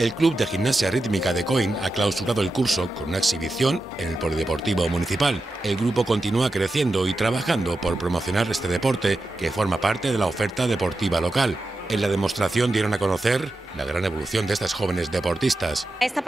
El Club de Gimnasia Rítmica de Coin ha clausurado el curso con una exhibición en el Polideportivo Municipal. El grupo continúa creciendo y trabajando por promocionar este deporte que forma parte de la oferta deportiva local. En la demostración dieron a conocer la gran evolución de estas jóvenes deportistas. Esta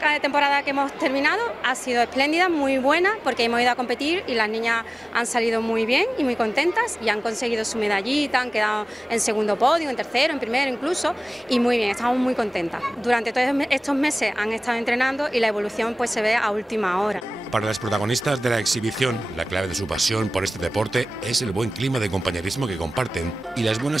temporada que hemos terminado ha sido espléndida, muy buena, porque hemos ido a competir y las niñas han salido muy bien y muy contentas y han conseguido su medallita, han quedado en segundo podio, en tercero, en primero incluso, y muy bien, estamos muy contentas. Durante todos estos meses han estado entrenando y la evolución pues se ve a última hora. Para las protagonistas de la exhibición, la clave de su pasión por este deporte es el buen clima de compañerismo que comparten y las buenas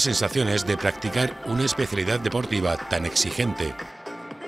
sensaciones de practicar una especialidad deportiva tan exigente.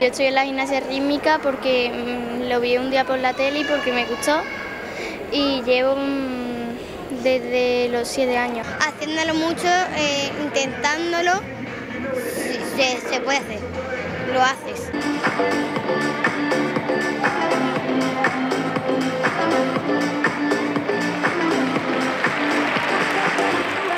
Yo estoy en la gimnasia rítmica porque mm, lo vi un día por la tele y porque me gustó y llevo mm, desde los siete años. Haciéndolo mucho, eh, intentándolo, se puede hacer, lo haces.